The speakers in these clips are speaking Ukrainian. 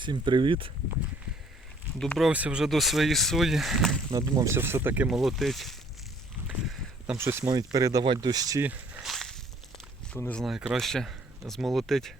Всім привіт! Добрався вже до своєї сої, надумався все-таки молотить. Там щось мають передавати дощі, то не знаю, краще змолотить.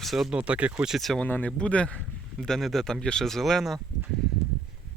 Все одно так як хочеться вона не буде, де-не-де там є ще зелена.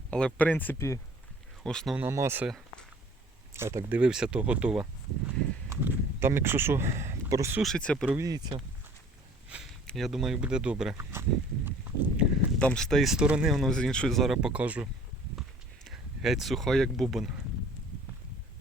Але в принципі основна маса, я так дивився, то готова. Там якщо що просушиться, провіється, я думаю буде добре. Там з тієї сторони, воно з іншої зараз покажу. Геть суха як бубон.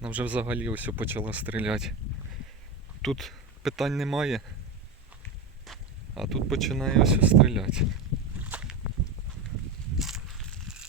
Вона вже взагалі ось почала стріляти. Тут питань немає. А тут починає ось стріляти.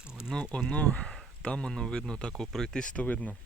Воно, воно, там воно видно тако пройтись, то видно.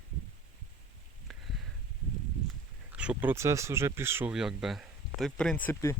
Що процес уже пішов якби. Та й в принципі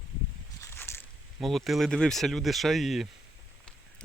молотили, дивився люди ще її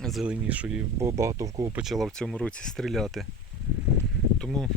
зеленішої, бо багато в кого почала в цьому році стріляти. Тому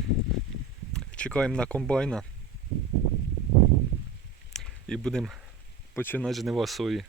чекаємо на комбайна і будемо починати жнива сої.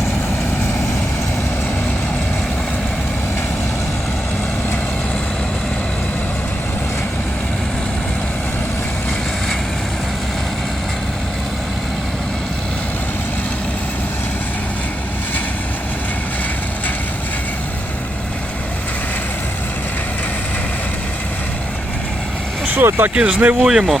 Що, так і жнивуємо.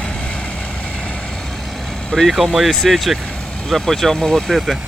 Приїхав Моїсейчик, вже почав молотити.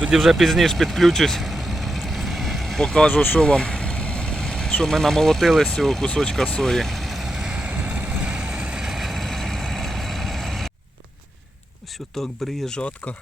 Тоді вже пізніше підключусь. Покажу, що вам, що ми намолотили з цього кусочка сої. Ось отак бриє жатка.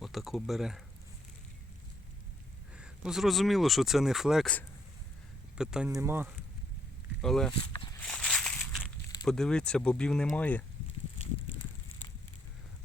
Отаку бере. Ну зрозуміло, що це не флекс питань нема. Але подивитися, бобів немає.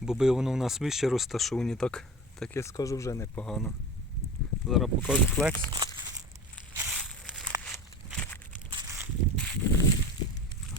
Боби воно в нас вище розташовані, так, так я скажу вже непогано. Зараз покажу флекс.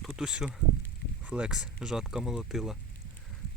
Тут усю флекс жатка молотила.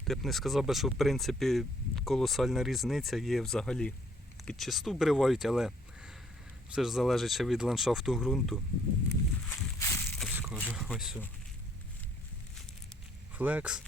Ти б не сказав би, що в принципі колосальна різниця є взагалі. Під чисту бривають, але все ж залежить від ландшафту ґрунту. Ось ось. Флекс.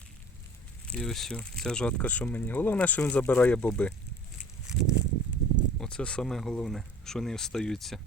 І ось ця жатка, що мені. Головне, що він забирає боби. Оце саме головне, що не встаються.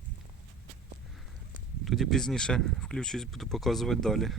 Тоді пізніше включусь, буду показувати далі.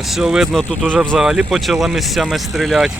Ось видно, тут уже взагалі почала місцями стріляти.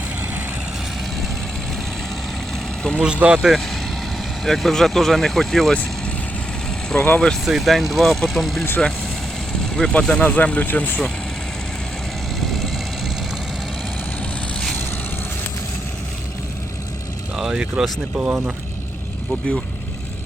Тому ждати, якби вже теж не хотілося. Прогавиш цей день-два, а потім більше випаде на землю, чим що. А якраз непогано. Бобів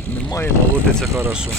немає, молотиться хорошо.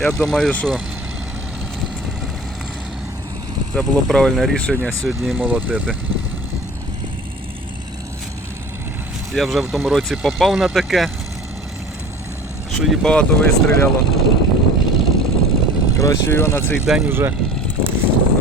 Я думаю, що це було правильне рішення сьогодні молотити. Я вже в тому році попав на таке, що її багато вистріляло. Краще його на цей день вже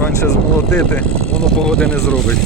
раніше змолотити, воно погоди не зробить.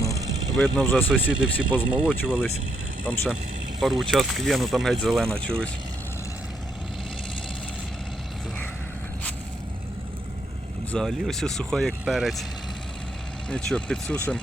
Ну, видно вже сусіди всі позмолочувались, там ще пару участків є, ну там геть зелена чогось. Взагалі ось суха як перець. Нічого, підсушим,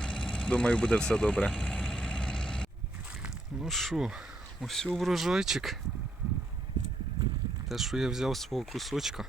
думаю, буде все добре. Ну що, ось врожайчик. Те, що я взяв свого кусочка.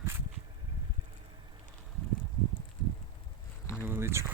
Невеличку.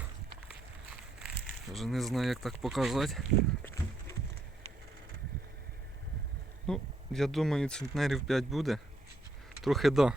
Вже не знаю як так показати. Ну, я думаю, центнерів 5 буде. Трохи да.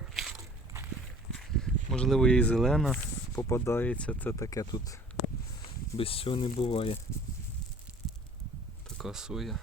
Можливо, і зелена попадається, це таке тут без цього не буває. Така соя.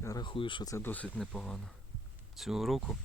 Я рахую, що це досить непогано. Цього року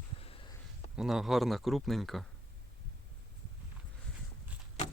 вона гарна, крупненька. В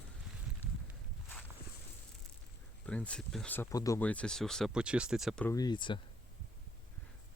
принципі, все подобається, все, почиститься, провіється.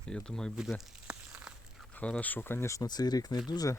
Я думаю, буде хорошо. Звісно, цей рік не дуже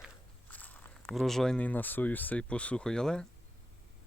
врожайний на сою з цією посухою, але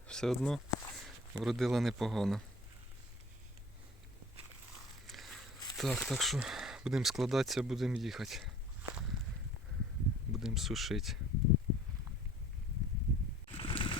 все одно вродила непогано. Так, так що будемо складатися, будемо їхати. Будемо сушити.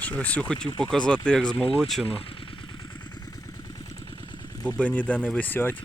Ще ось хотів показати, як змолочено. Боби ніде не висять.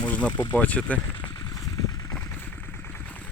Можна побачити.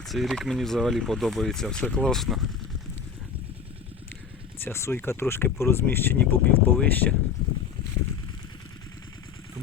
Цей рік мені взагалі подобається, все класно. Ця сойка трошки по розміщенні бобів повище.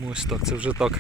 Тому ось так, це вже так.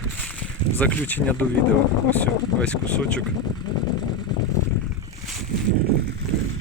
Заключення до відео. Ось весь кусочок.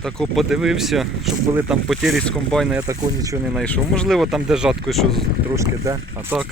Тако подивився, щоб були там потері з комбайна, я такого нічого не знайшов. Можливо там де жатко що трошки де, а так.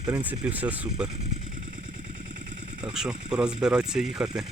В принципі все супер. Так що пора збиратися їхати.